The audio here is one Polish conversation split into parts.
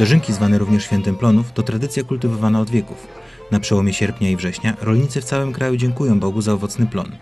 Dożynki zwane również świętem plonów to tradycja kultywowana od wieków. Na przełomie sierpnia i września rolnicy w całym kraju dziękują Bogu za owocny plon.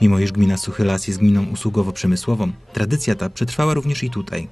Mimo iż gmina Suchy Las jest gminą usługowo-przemysłową, tradycja ta przetrwała również i tutaj.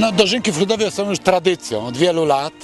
No, dożynki w Chludowie są już tradycją od wielu lat.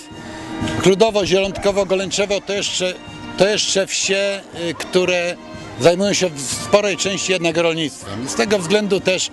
Chludowo, Zielonkowo, Golęczewo to jeszcze, to jeszcze wsie, y, które zajmują się w sporej części jednak rolnictwem. Z tego względu też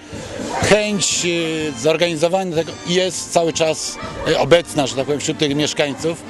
chęć y, zorganizowania tego jest cały czas y, obecna, że tak powiem, wśród tych mieszkańców.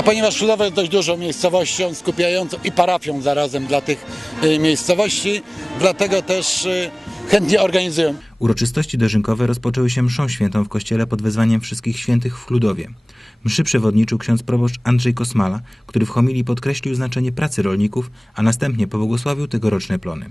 A ponieważ Chludowo jest dość dużą miejscowością skupiającą i parafią zarazem dla tych y, miejscowości, dlatego też y, chętnie organizują. Uroczystości dożynkowe rozpoczęły się mszą świętą w kościele pod wezwaniem wszystkich świętych w Chludowie. Mszy przewodniczył ksiądz proboszcz Andrzej Kosmala, który w homilii podkreślił znaczenie pracy rolników, a następnie pobłogosławił tegoroczne plony.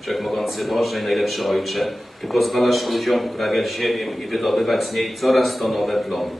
Wszechmogący Boże i najlepszy Ojcze, Ty pozwalasz ludziom uprawiać ziemię i wydobywać z niej coraz to nowe plony.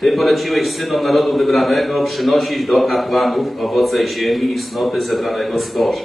Ty poleciłeś synom narodu wybranego przynosić do kapłanów owoce ziemi i snopy zebranego zboża.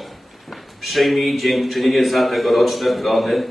Przyjmij dziękczynienie za tegoroczne plony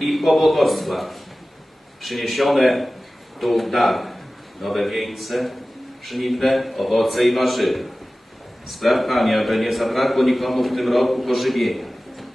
i pobłogosław. Przyniesione tu dar, nowe wieńce, żniwne owoce i warzywa. Spraw Panie, aby nie zabrakło nikomu w tym roku pożywienia.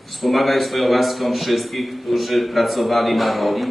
Wspomagaj swoją łaską wszystkich, którzy pracowali na roli,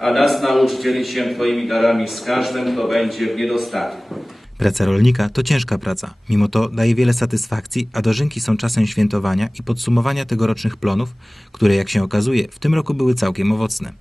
a nas naucz dzielić się Twoimi darami z każdym, kto będzie w niedostatku. Praca rolnika to ciężka praca, mimo to daje wiele satysfakcji, a dożynki są czasem świętowania i podsumowania tegorocznych plonów, które jak się okazuje w tym roku były całkiem owocne.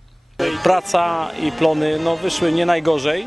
praca i plony no, wyszły nie najgorzej,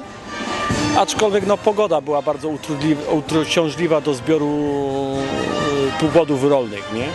aczkolwiek no, pogoda była bardzo uciążliwa do zbioru y, płodów rolnych, nie?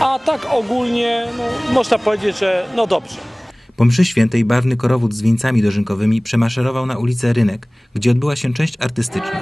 A tak ogólnie no, można powiedzieć, że no dobrze. Po mszy świętej barwny korowód z wieńcami dożynkowymi przemaszerował na ulicę Rynek, gdzie odbyła się część artystyczna.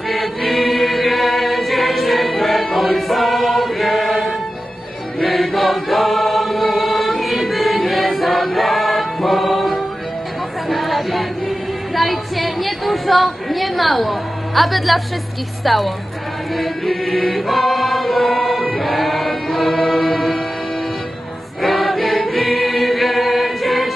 Dajcie nie dużo, nie mało, aby dla wszystkich stało.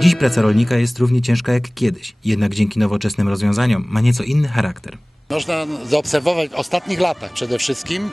Dziś praca rolnika jest równie ciężka jak kiedyś, jednak dzięki nowoczesnym rozwiązaniom ma nieco inny charakter. Można zaobserwować w ostatnich latach przede wszystkim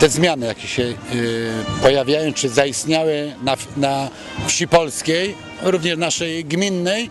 te zmiany, jakie się y, pojawiają, czy zaistniały na, na wsi polskiej, również naszej gminnej.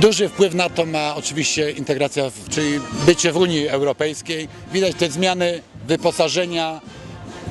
Duży wpływ na to ma oczywiście integracja, czyli bycie w Unii Europejskiej. Widać te zmiany wyposażenia,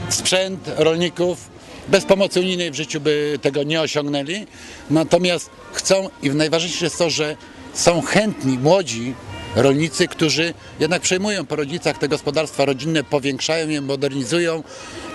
sprzęt rolników. Bez pomocy unijnej w życiu by tego nie osiągnęli. Natomiast chcą i najważniejsze jest to, że są chętni młodzi rolnicy, którzy jednak przejmują po rodzicach te gospodarstwa rodzinne, powiększają je, modernizują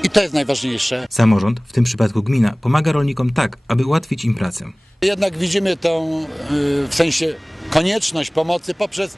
i to jest najważniejsze. Samorząd, w tym przypadku gmina, pomaga rolnikom tak, aby ułatwić im pracę. Jednak widzimy tą y, w sensie konieczność pomocy poprzez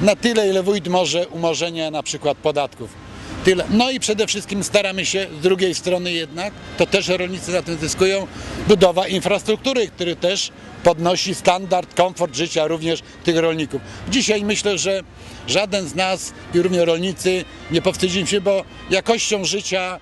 na tyle, ile wójt może umorzenia na przykład podatków. Tyle. No i przede wszystkim staramy się z drugiej strony jednak, to też rolnicy na tym zyskują, budowa infrastruktury, który też podnosi standard, komfort życia również tych rolników. Dzisiaj myślę, że żaden z nas i również rolnicy nie powstydzimy się, bo jakością życia,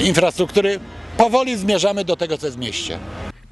infrastruktury powoli zmierzamy do tego, co jest w mieście.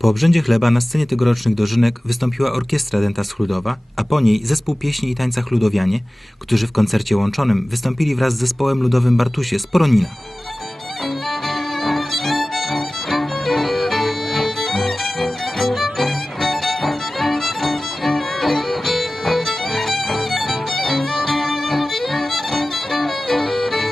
Po obrzędzie chleba na scenie tegorocznych dożynek wystąpiła orkiestra Denta Chludowa, a po niej zespół pieśni i tańca Chludowianie, którzy w koncercie łączonym wystąpili wraz z zespołem ludowym Bartusie z Poronina.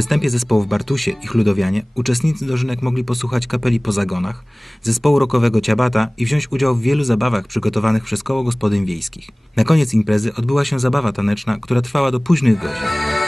Występie zespołów Bartusie i Chludowianie uczestnicy dożynek mogli posłuchać kapeli po zagonach, zespołu rockowego Ciabata i wziąć udział w wielu zabawach przygotowanych przez koło gospodyń wiejskich. Na koniec imprezy odbyła się zabawa taneczna, która trwała do późnych godzin.